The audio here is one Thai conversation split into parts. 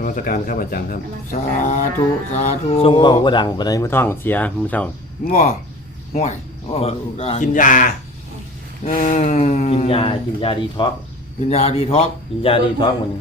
นมัสการครับอาจารย์ครับ สาธุสาธุส่งเบาก็ดังปานใดมื้อท้องเสียมื้อเช้าบ่ห่วยว่าลูกได้กินยา อืมกินยา กินยาดีท็อกซ์กินยาดีท็อกซ์กินยาดีท็อกซ์มื้อนี้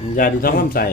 กินยาดีท็อกซ์ลำไส้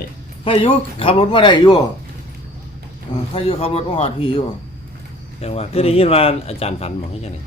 ใครอยู่ขับรถมาได้อยู่เออใครอยู่ขับรถมาหอดพี่อยู่จังว่าคือได้ยินว่าอาจารย์ฝันบอกให้จังได๋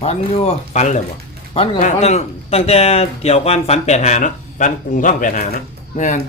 ฟันอยู่ฝันเลยบ่ฟันกับฟันตั้งตั้งแต่เที่ยวก่อนฝัน85เนาะฝันกรุงท้อง85เนาะ แม่น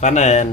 ฝันอัน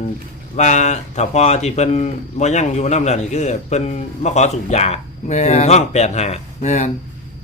ว่าถ้าพ่อที่เพิ่นบ่ยังอยู่นำแล้วนี่คือเพิ่นมาขอสูบยาแม่กรุงนท้อง85แม่น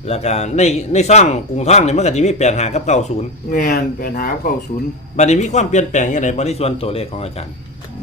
แล้วก็ในในซ่องกรุงท้องนี่มันก็สิมี85กับ90แม่นเป็นหาเข้าศูนย์บัดนี้มีความเปลี่ยนแปลงยังไงบ่ในส่วนตัวเลขของอาจารย์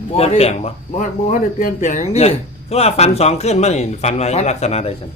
เปลี่ยนแปลงบ่ บ่บ่ทันได้เปลี่ยนแปลงอย่างเนี่นี้ยคือว่าฝันสองขึ้นมานี่ฝันไว้ฝัน ลักษณะใดซั่น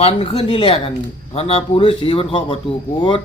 วันขึ้นที่แรกกันพันนาปูฤาษีเพิ่นเคาะประตูกูด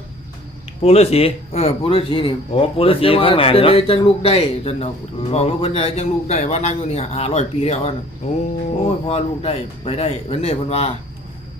ปู่ฤาษีเออปูฤาษีนี่โอ้ปู่ฤาษีข้างหน้าเพิ่นี่นว่าเนาะจะจังลูกได้จนเนาะอืมบอกว่าเพิ่นจะจังลูกได้ว่านั่งอยู่นี่500ปีแล้วว่าน่ะโอ้โอ้ยพอลูกได้ไปได้วันนี้เพิ่นว่า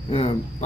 เออไป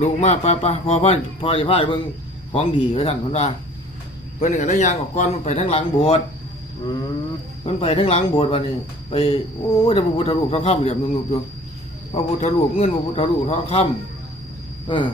ลูกมาไปไปพอพ่อพ่อจะพาไปเบิ่งของดีไว้ท่านเพิ่นว่าเพิ่นก็ได้ย่างออกก่อนมันไปทางหลังโบสถ์อืมมันไปทางหลังโบสถ์วันนี้ ไปโอ้ยได้พระพุทธรูปทองคำเหลี่ยมนุ่มๆอยู่พระพุทธรูปเงินพระพุทธรูปทองคำเออ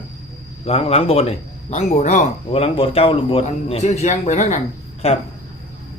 หลังหลังโบสถ์นี่ หลังโบสถ์เฮาโอ้หลังโบสถ์เก่าหรือโบสถ์อันนี่เชียงเชียงๆไปทางนั้นครับ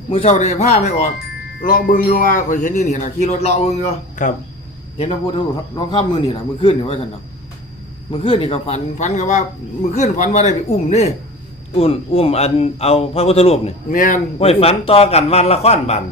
มื้อเช้าได้ผ้าไม่ออกเลาะเบิ่งอยู่ว่าข่อยเห็นนี่นี่น่ะขี่รถเลาะเบิ่งอยู่ครับ เห็นพระพุทธรูปน้องข้ามมือนี่แหละมือขึ้นนี่ว่าสันดอกมือขึ้นนี่ก็ฝันฝันก็ว่ามือขึ้นฝันว่าได้ไปอุ้มนี่อุ่นอุ้มอันเอาพระพุทธรูปนี่แม่นไว้ฝันต่อกันวันละครบัน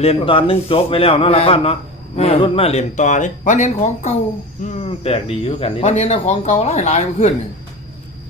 เรียนตอนหนึงจบไปแล้วเนาะละครเนาะ เมื่อรุ่นมาเรียนต่อนี่ฝันเห็นของเก่าอืมแปลกดีอยู่กันนี่ฝันเห็นแต่ของเก่าหลายหลายๆมือขึ้นนี่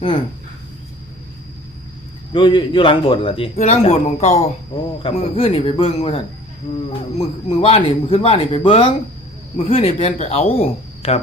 อืมอยู่อยู่อยู่หลังโบสถ์ล่ะติคือหล้างโบสถ์ของเก่าโอ้ครับมือขึ้นนี่ไปเบิ้งว่าสันอืมมือมือว่านนี่มือขึ้นว่านนี่ไปเบิ้งมือขึ้นนี่เป็นไปเอาครับ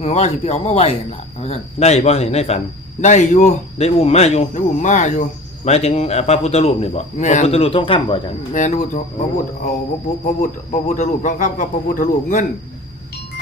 มือว่าสิไปเอามาไว้นั่นล่ะว่าสันได้บ่นี่ในฝัน ได้อยู่ได้อุ้มมาอยู่ได้อุ้มมาอยู่ หมายถึงเอ่อพระพุทธรูปนี่บ่แม่นพระพุทธรูปทองคำบ่จังแม่นพระพุทธพระพุทธเอาพระพุทธพระพุทธพระพุทธรูปทองคำกับพระพุทธรูปเงิน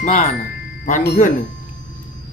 มาน่ะฝันมือขึ้นนี่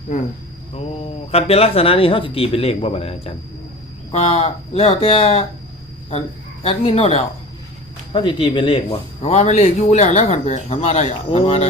อืมโอ้คันเป็นลักษณะนี้เฮาสิตีเป็นเลขบ่บัดนี้อาจารย์ก็แล้วแต่อันแอดมินเนาะแล้วเฮาสิตีเป็นเลขบ่เพราะว่าไม่เลขอยู่แล้วแล้วคันไปคันมาได้อะคันมาได้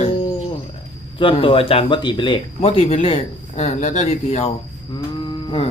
ส่วนตัวอาจารย์บ่ตีเป็นเลขบ่ตีเป็นเลขเออแล้วแต่ที่ตีเอาอืม เออ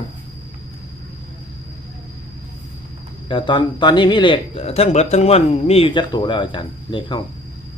แต่ตอนตอนนี้มีเลขทั้งเบิดทั้งมวลมีอยู่จักตัวแล้วอาจารย์เลขเฮา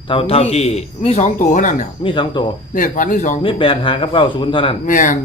เท่าเท่าที่มีสองตัวเท่านั้นเนี่ยมีสองตัวเลขพันมีสองมีตัวแปดหากับ90เท่านั้นแม่น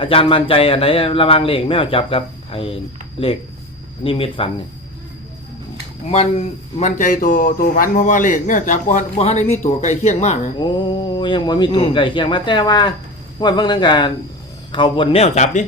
อาจารย์มั่นใจอันไหนระหว่างเลขแมวจับกับไอ้เลขนิมิตฝันนี่มันมันใจตัวตัวพันเพราะว่าเลขเนี่ยจับบ่ทันบ่ทันได้มีตัวใกล้เคียงมากนะโอ้ยังบ่มีตัวอืมใกล้เคียงมาแต่ว่าว่าเบิ่งนั้นก็เข้าบนแมวจับดิ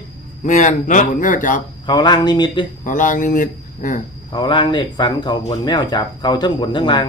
แม่นเนาะบนแมวจับ เข้าล่างนิมิตดิเขาล่างนิมิตเออเขาล่างเลขฝันเขาบนแมวจับ เขาทั้งบนทั้งล่าง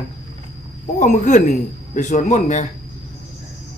เพราะว่ามื้อคืนนี่ไปสวนมนต์แหม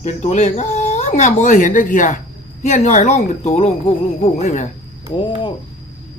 เป็นตัวเลขงามงามบ่เคยเห็นได้เทียเทียนย่อยร่องเป็นตัวลงพุ่งลงพุ่งนี่แหม โอ้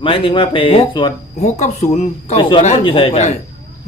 หมายถึงว่าไปหกสวด หกกับศูนย์เก้าไปสวดมนต์อยู่ไสหกก็จ๊ะด้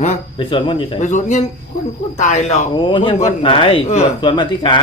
ฮะไปสวดมนต์อยู่ไสไปสวดเงี้ยคนคนตายแล้วโอ้เฮียนคนตายเอสวอดสวดมาธิกา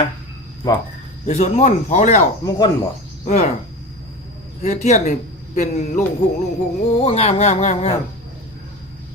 บอกไปสวดมนต์เผาแล้วมงคลบ่เออเฮ็ดเทียนนี่ เป็นลุงคุ้งลุงคุ้งโอ้งามงามงามงาม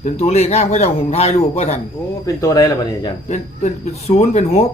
เป็นตัวเลขงามก็จะห่มทายรูปว่าท่านโอ้ เป็นตัวใดล่ะบัดนี้อาจารย์เป็นเป็นเป็นศูนย์เป็นหก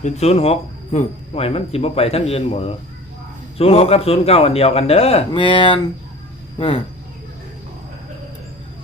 เป็น06อืมหวยมันสิบ่ไปทั้งอื่นหมด06กับ09อันเดียวกันเด้อ แมนเออ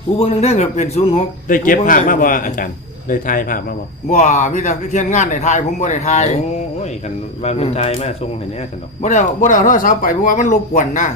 ผู้เบิ่งนึงเด้อก็เป็นศูนย์หกได้เก็บภาพมาบ่อาจารย์ ได้ถ่ายภาพมาบ่บ่มีแต่เทียนงานในทายผมบ่ได้ทายโอ้ยกันว่าเป็นถ่ายมาส่งให้แหน่ซั่นดอกบ่ได้เอาบ่ได้เอาโทรศัพท์ไปเพราะว่ามันรบกวนนะ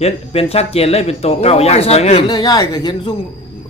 เห็นเป็นชัดเจนเลยเป็นตัวเก้าโอ้อย่างสชัวดยเจงานมเลยยายก็เห็นซุ่ม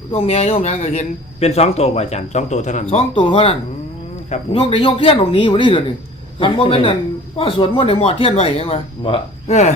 โยมแม่โยมหยังก็เห็นเป็นสองตัวบ่อาจารย์สองตัวเท่านั้นสองตัวเท่านั้นอืมครับผมยกได้ยกเทียนตรงนี้บ่นี่เดี๋ยวนี้คันบ่แม่นนั่นว่าสวดมนต์ได้หมอดเทียนไว้จังว่าบ่เออ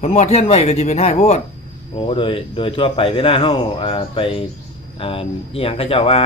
คันหมอดเทียนไว้ก็สิเป็นให้โพดโอ้โดยโดยทั่วไปเวลาเฮาอ่าไปอ่าอีหยังเขาเจ้าว่า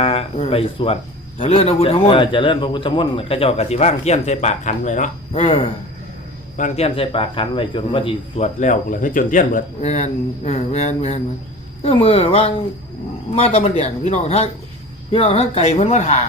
ไปสวดแต่เรื่องอาวุธทั้งหมดเออเจริญพระพุทธมนต์เขาเจ้าก็สิวางเทียนใส่ปากขันไว้เนาะเออ วางเทียนใส่ปากขันไว้จนว่าสิสวดแล้วพุ่นล่ะให้จนเทียนเบิดแม่นเออแม่นแม่นเออมือวางมาตะมันแดงพี่น้องถ้าพี่น้องถ้าไก่เพิ่นมาถ่า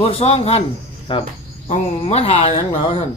รถสองคันครับ เอามาถ่าหยังแล้วท่าน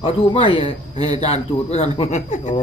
เอาทูบมาให้ให้อาจารย์จูดไว้ท่าน โอ้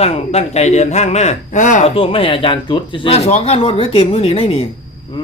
ตั้งตั้งใจเดินทางมาเออ เอาตัวมาให้อาจารย์จุดซื่อมาสองคันรถไว้เต็มอยู่นี่ในนี่ๆอื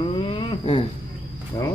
มอืมเอ้า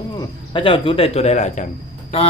พระเจ้าจุดได้ตัวใดล่ะอาจารย์ ตา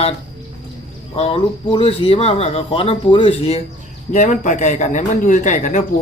เอาลูกปูฤาษีมาแล้วก็ขอน้ำปูฤาษียายมันไปไกลกันเนี่ยมันอยู่ใกล้กันเด้อปู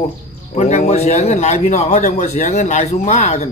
เพิ่นจังบ่เสียเงินหลายพี่น้องเขาจังบ่เสียเงินหลายซุมมาจัง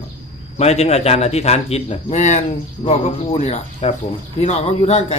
หมายถึงอาจารย์อธิษฐานจิตน่ะแม่นบอกกับปูนี่ล่ะ ครับผม พี่น้องเขาอยู่ทางไกล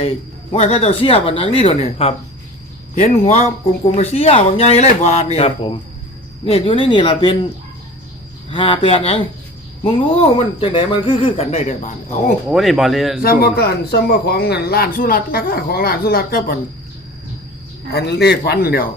ห้วยเขาเจ้าเสียบัดนังนี่เดี๋ยวนี้ครับ เห็นหัวกลมๆมาเสียบางใหญ่เลยบาทนี่ครับผม นี่อยู่ในนี่ล่ะเป็นห้าแปดหยัง มึงรู้มันจังไดมันคือคือกันได้ได้บาทโอ้เอ้าโหนี่บอลเลยซัมบ่กันซัมบ่ของนั่นร้านสุรัตน์ราคาของร้านสุรัตน์กับอันอันเลขฟันเดียว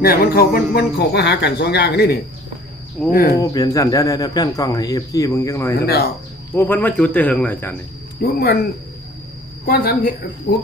เนี่ยมันเขามันมันเขามาหากันสองอย่างนี่นี่ โอ้เออเปลี่ยนสั่นเดี๋ยวเดี๋ยวเดี๋ยวเพื่อนกล้องให้เอฟซีมึงจังหน่อยนั่นเดียว โอ้เพิ่นมาจุดแต่เหิงเลยอาจารย์นี่ยุคมันก้อนสันเพ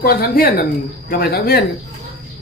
ก้อนสันเพี้ยนนั่นก็ไปสันเพี้ยน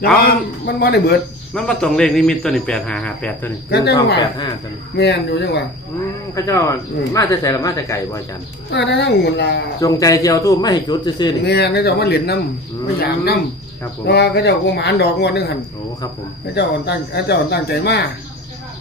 ยังมันบ่ได้เบิด มันมาตรงเลขนิมิตตัวนี้แปดห้าห้าแปดตัวนี้ก็จังหวะ แปดห้าตัวนี้แม่นอยู่จังว่าอืมเขาเจ้าอืม มาแต่ใส่ละมาแต่ไก่บ่อาจารย์ถ้าทั้งหมดละจงใจเที่ยวทูบไม่ให้จุดซื่อๆนี่แม่นเขาเจ้ามาเล่นน้อืำไม่ยามน้ำครับผมแต่ว่าเขาเจ้าก็หมานดอกงวดนึงหั่นโอ้ครับผมเขาเจ้าตั้งเขาเจ้าตั้งใจมา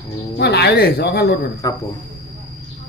โอ้มาหลายเลยสองคันรถพุ่นครับผม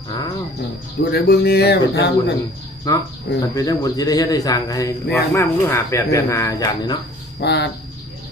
อ้าวอืมอยู่ในเบื้องนี้เป็มันนเรื่องทำบุญนั่น เนาะเออมันเป็นเรื่องบุญที่ได้เฮ็ดได้สร้างกันให้แม่นออกมามึงรู้หาแปดแปดหาอาจารย์นี่เนาะว่า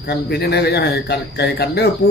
กันเป็นยังไงก็จะให้กันไก่กันเด้อปู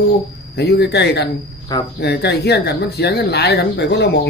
ให้อยู่ใกล้ๆกันครับเออใกล้เคียงกันมันเสียเงินหลายกันไปคนละหมอง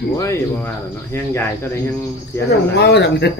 โอ้ยบ่ว่าแล้วเนาะแห้งใหญ่ก็ได้แห้งเสียเรื่องหเมาลายทำเนี่ย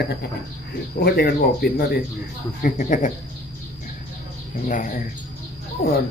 โอ้ยใจกันบอกปิ่นมาดิยังไงโอ้ย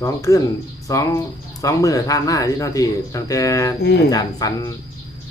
สองขึ้นสองสองมือท่านหน้าที่เนาะที่ตั้งแต่อาจารย์ฝัน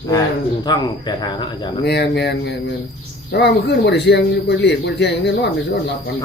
อ่าอุ้งท่องแปดหาเนาะอาจารย์เนาะแมนแมนแมนแมน แต่ว่ามันขึ้นบริเชียงบริเลียกบริเชียงอย่างนี้นอนในส่วนรับกัน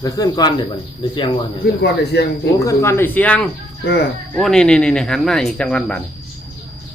แล้วขึ้นก่อนเดี๋ยวบัดนี้ได้เสียงบ่เนี่ยขึ้นก่อนในเชียงโอ้ขึ้นก่อนได้เสียง เออโอ้นี่นี่นี่นี่หันมาอีกจังหวัดบัดนี้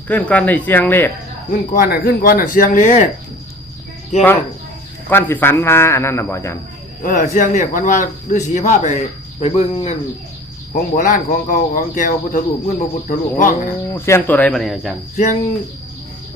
ขึ้นก่อนได้เสียงเลขขึ้นก่อนน่ะขึ้นก่อนน่ะเชียงเล็กเกี่ยวก่อนก่อนสิฝันว่าอันนั้นน่ะบ่อาจารย์เออเชียงเล็กวันว่าฤาษีพาไปไปเบิ่งนั่นของโบราณของเก่าของแก้วพระพุทธรูปเงินพระพุทธรูปโอ้พ่องน่ะเสียงตัวใดบัดนี้อาจารย์เชียง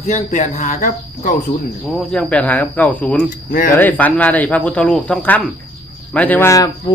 เชียงเปลี่ยนหากับเก้าศูนย์ โอ้เสียงแปดหากับเก้าศูนย์แม่น ก็ได้ฝันว่าได้พระพุทธรูปทองคำหมายถึงว่าปู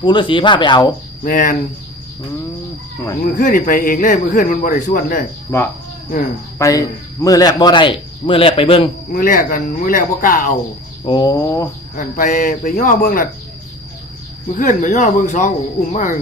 ปูฤาษีพาไปเอาแมนอืมห่วยมือขึ้นนี่ไปเองเลยมือขึ้นมันบ่ได้ส่วนเลยบ่เออไปมือแรกบ่ได้มือแรกไปเบิ่งมือแรกกันมือแรกบ่กล้าเอาโอ้กันไปไปย่อเบิ่งล่ะมือขึ้นไปย่อเบิ่งสององค์อุ้มมาก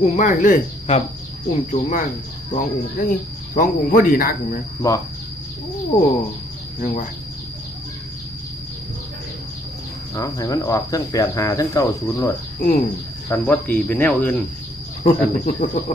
อุ้มมากเลย ครับ อุ้มจุ่มมากสององค์จังนี้ สององค์พอดีนักถูกไหมบ่โอ้ยังว่าเอาให้มันออกทั้งแปดหาทั้งเก้าศูนย์เลยอืมกันบ่ตีเป็นแนวอื่นกัน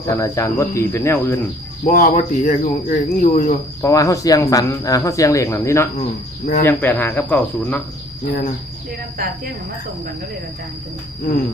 กันอาจารย์บ่ตีเป็นแนวอื่น บ่บ่ตีเองอยู่เองอยู่อยู่ เพราะว่าเขาเสียงฝันอ่าเขาเสียงเลขนั่นนี่เนาะอืมแม่เสียงนแปดหากับเก้าศูนย์เนาะเนี่ยนะเรียกน้ำตาเที่ยงมาส่งกันก็เลยอาจารย์จนอืม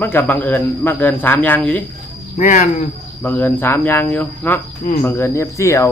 มันกับบังเอิญบังเอิญสามอย่างอยู่ดิแม่น บังเอิญสามอย่างอยู่เนาะอืม บังเอิญเอฟซีเอา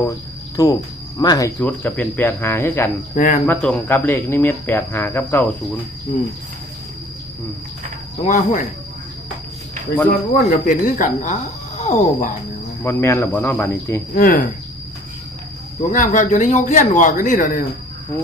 ทูบมาให้จุดกับเป็นแปดหาให้กัน แม่นมาตรงกับเลขนิมิตแปดหากับเก้าศูนย์อืมต้องว่าห้วยไปส่วนอ้วนก็เป็นคือกันอ้าวบาดเนี่ยว่ะบนแมนหรือบ่เนอบานิตีเออตัวงามครับอยู่ในโยกเทียนออกกันนี่เดี๋ยวนี้โอ้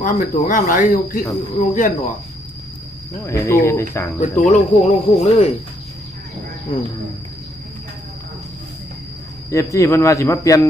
ว่าเป็นตัวงามหลายโยกเทียนโยกเทียนออก เห็นได้เห็นได้สั่งเป็นตัวลงโค้งลงโค้งเลย อืม เอฟซีเพิ่นว่าสิมาเปลี่ยน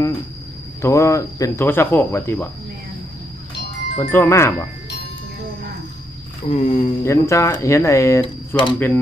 โถเป็นโถสะโครกว่าติบ่แมนเพิ่นตัวมาบ่โตมากอืมเห็นซะเห็นไอ้สวมเป็น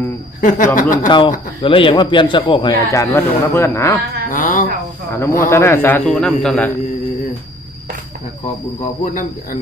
สวมรุ่นเก่าก็เลยอยากมาเปลี่ยนสะโครกให้อาจารย์วัดดงนะเพิ่นเอาอนุโมทนาสาธุนำจังละดีๆๆขอบบุญขอบพูดน้ำอัน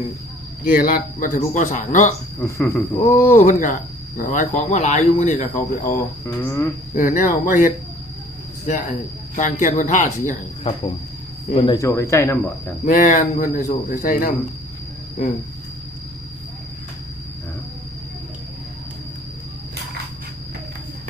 เกรัดวัตถุก่อสร้างเนาะ โอ้เพิ่นก็หลายของมาหลายอยู่มื้อนี้ก็เขาไปเอา อืมเออแนวมาเฮ็ดเสียไอ้ สร้างแก่นเพิ่นท่าสีให้ครับผมเพิ่นได้โชคได้ใจนำบ่อาจารย์แม่นเพิ่นได้โซได้ใส่น้ำเออ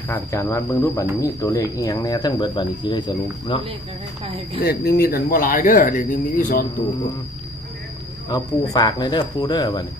คาดการณ์ว่าเบิ่งรูปบัดนี้มีตัวเลขอีหยังแหน่ทั้งเบิดบัดนี้สิได้สรุปเนาะเลขก็คล้ายๆกันเลขนิมิตอันบ่หลายเด้อเลขนิมิตมีสองตัวเอาปูฝากในอยเด้อปูเด้อบัดนี้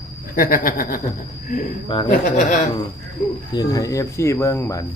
ฝากในอยปูอืมยืนให้ FC เบิ่งบัดนี้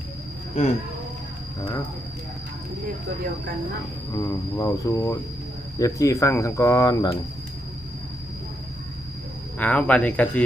อืม อ๋อเลข ตัวเดียวกันเนาะอืมเว้าสู่ FC ฟังทั้งก่อนบัดนี้อ้าวบัดนี้กะที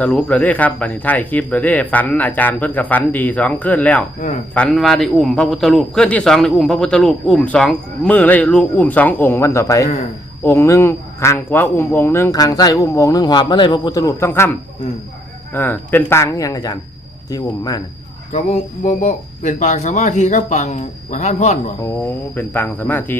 สรุปเลยเด้ครับบัดนี้ท้ายคลิปเลยเด้ฝันอาจารย์เพิ่นก็ฝันดีสองคืนแล้วเออฝันว่าได้อุ้มพระพุทธรูปคืนที่สองได้อุ้มพระพุทธรูปอุ้มสองมือเลยลุงอุ้มสององค์วันต่อไปเออองค์หนึ่งข้างขวาอุ้มองค์หนึ่งข้างซ้ายอุ้มองค์หนึ่งหอบมาเลยพระพุทธรูปต้องค่อืมำอ่าเป็นปางอิหยังอาจารย์ ที่อุ้มมานะ ก็บ่บ่บ่เป็นปางสมาธิก็ปังประธานพรบ่ โอ้เป็นปางสมาธิ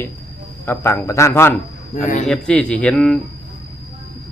กับปางประธานพรแม่น อันนี้เอฟซีสิเห็น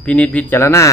พินิจพิจารณา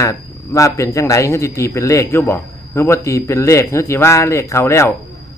ว่าเป็นจังไดหรือสิตีเป็นเลขอยู่บ่หรือว่าตีเป็นเลขหรือที่ว่าเลขเขาแล้ว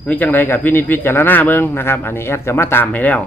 หรือจังไดกับพินิจพิจารณาเบิ่งนะครับ อันนี้แอดก็มาตามให้แล้ว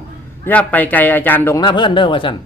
อย่าไปไกลอาจารย์ดงหน้าเพื่อนเด้อว่าซั่น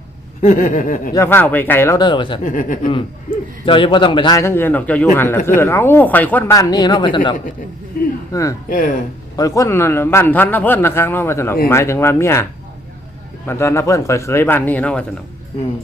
อย่าเฝ้าไปไกลแล้วเด้อว่าซั่นอืมเจ้าอย่าบ่ต้องไปทายทั้งอื่นดอกเจ้าอยู่หันล่ะคือเอ้าข่อยคนบ้านนี้เนาะว่าซั่นดอกเออเออ ข่อยคนบ้านทอนนะเพิ่นนะครับเนาะว่าซั่นดอกอืม หมายถึงว่าเมียบ้านทอนนะเพิ่นข่อยเคยบ้านนี้เนาะว่าซั่นดอกอืม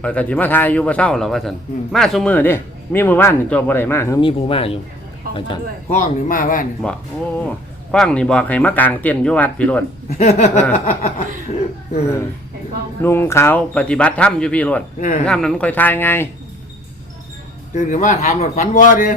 ข่อยก็สิมาทายอยู่บ่เช้าหรอกว่าซั่นอืม มาซุมื้อเด้มีมื้อวานนี่ตัวบ่ได้มาคือมีผู้มาอยู่ ออกอาจามารย์ด้วยห้องนี่มาบ้านนี่บอกโอ้ฟังนี่บอกให้มากางเต้นท์อยู่วัดพี่โรดอ่าเออ ให้ฟ้องนุ่งขาวปฏิบัติธรรมอยู่พี่โรดเออ งามนั้นค่อยทายไงตื่นขึ้นมาถามรถฝันบ่ดิ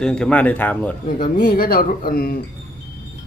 ตื่นขึ้นมาได้ถามโรดเออก็มีก็เจ้าอัน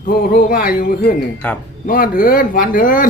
โทรโทรมาอยู่เมื่อคืนนี่ครับ นอนเถินฝันเถิน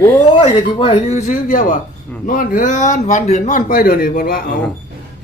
โอ้ยก็สิว่าอยู่ซื้อเดียวอะอืมนอนเถินฝันเถินนอนไปเดี๋ยวนี้เพิ่นว่าเอาอืม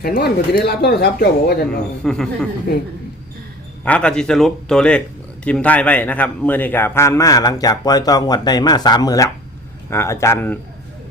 คันนอนก็สิได้รับโทรศัพท์เจ้าบอกว่าจังเนาะเอากสิสรุปตัวเลข ทีมไทายไว้นะครับเมื่อนี้กผ่านมาหลังจากปล่อยตองวดได้มาสามมือแล้วอ่าอาจารย์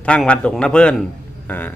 ทั้งวัดตรงนะเพื่อนอ่า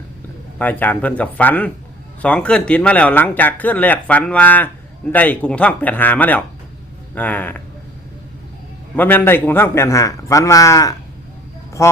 อาจารย์เพื่อนกับฝันสองเคลื่อนติดมาแล้ว หลังจากเคลื่อนแรกฝันว่าได้กรุงท่องแปดหามาแล้วอ่าบ่แม่นได้กรุงท่องแปดหาฝันว่าพอ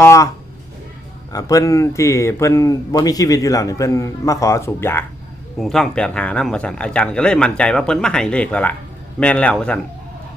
เพื่อนที่เพื่อนบ่มีชีวิตอยู่แล้วเนี่ยเพื่อนมาขอสูบยากรุงท่องแปดหานะมาสันอาจารย์ก็เลยมั่นใจว่าเพิ่อนมาให้เลขแล้วล่ะแม่นแล้วว่าสัน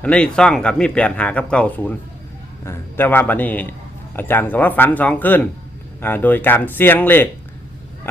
อันนี้ซ่องกับมีแปดหากับเก้าศูนย์อ่าแต่ว่าบัดนี้อาจารย์ก็ว่าฝันสองขึ้นอ่าโดยการเสี่ยงเลข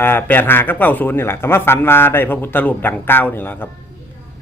อ่าแปดหากับเก้าศูนย์นี่แหละคำว่าฝันว่าได้พระพุทธรูปดังเก้านี่แหละครับ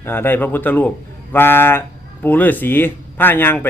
อ่าได้พระพุทธรูปว่าปูฤาษีผ้ายางไป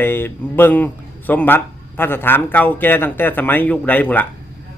เบิงสมบัติพระสถานเก่าแก่ตั้งแต่สมัยยุคใดพุ่นละ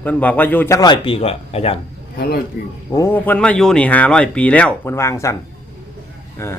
เพิ่นบอกว่าอยู่จักร้อยปีกว่าอาจารย์500ปี โอ้เพิ่นมาอยู่นี่หาร้อยปีแล้วเพิ่นวางสั้นอ่า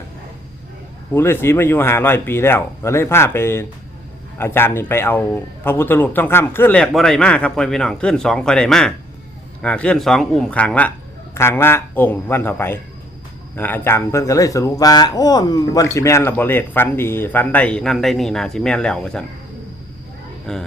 ผู้ฤาษีมาอยู่หาร้อยปีแล้ว ก็เลยพาไป อาจารย์นี่ไปเอาพระพุทธรูปทองคำขึ้นแรกบ่ได้มากครับพ่อพี่น้องขึ้นสองค่อยได้มากอ่าขึ้นสองอุ้มขังละขังละองค์วันต่อไปอ่าอาจารย์เพิ่นก็เลยสรุปว่า โอ้วันสิแมนละบ่เลขฟันดีฟันได้นั่นได้นี่นาสิแมนแล้วว่าซั่นอ่า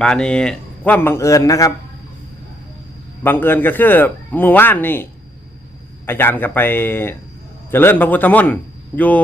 บานี้ความบังเอิญนะครับบังเอิญก็คือเมื่อวานนี่อาจารย์ก็ไปเจริญพระพุทธมนต์ อยู่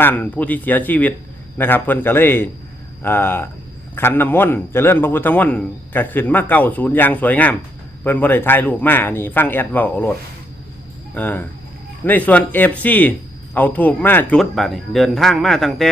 บ้านผู้ที่เสียชีวิตนะครับ เพิ่นก็เลยอ่าขันน้ำมนต์เจริญพระพุทธมนต์ก็ขึ้นมาเก้าศูนย์อยางสวยงาม เพิ่นบ่ได้ถ่ายรูปมาอันนี้ ฟังแอดเว้าเอาโลดอ่าในส่วนเอฟซีเอาทูบมาจุดบัดนี้เดินทางมาตั้งแต่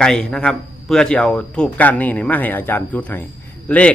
ไกลนะครับ เพื่อที่เอาทูบก้านนี่นี่มาให้อาจารย์จุดให้เลข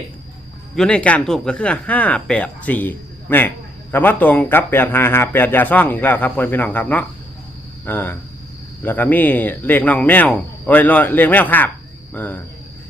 อยู่ในการทูบก็คือห้าแปดสี่แม่กับว่าตรงกับแปดหาหาแปดยาซ่องอีกแล้วครับพ่อพี่น้องครับเนาะ อ่า แล้วก็มีเลขน้องแมว โอ้ยเลขแมวคาบอ่า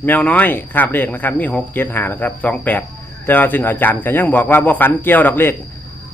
แมวน้อยคาบเลขนะครับ มีหกเจ็ดหาแล้วครับสองแปดแต่ว่าซึ่งอาจารย์ก็ยังบอกว่าบ่ฝันเกี่ยวดอกเลข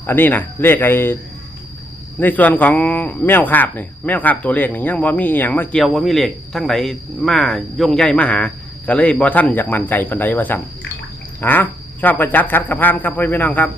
อันนี้นะเลขไอในส่วนของแมวคาบนี่แมวคาบตัวเลขนี่ยังบ่มีอหย่างมาเกี่ยวบ่มีเลขทั้งใดมาย่งใยมาหา ก็เลยบ่ท่านอยากมั่นใจปานใดว่าสั่นอ่าชอบกระจัดคัดกระพานครับพี่น้องครับ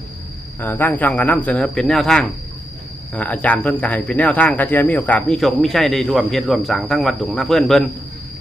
อ่าทางช่องก็นำเสนอเป็นแนวทาง อ่าอาจารย์เพิ่นก็ให้เป็นแนวทางกระเทียมีโอกาสมีโชคมีใช่ได้รวมเพชรรวมสังทั้งวัดดุงนะเพื่อนเพิ่น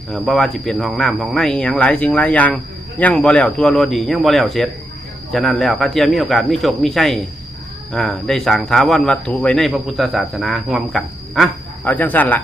เอ่าบ่ว่าสิเป็นห้องน้ำห้องในอหย่างหลายสิ่งหลายอย่างยังบ่แล้วทั่วโลดียังบ่แล้วเสร็จฉะนั้นแล้วกระเทียมีโอกาสมีโชคมีใช่อ่าได้สั่งถาวรวัตถุไว้ในพระพุทธศาสนาร่วมกันอะเอาจังสั้นละ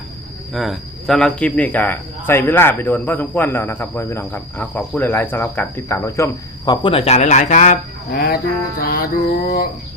อ่าสำหรับคลิปนี้ก็ใส่เวลาไปโดนพอสมควรแล้วนะครับพี่น้องครับอ่าขอบคุณหลายๆสำหรับการติดตามรับชม ขอบคุณอาจารย์หลายๆครับ สาธุสาธุ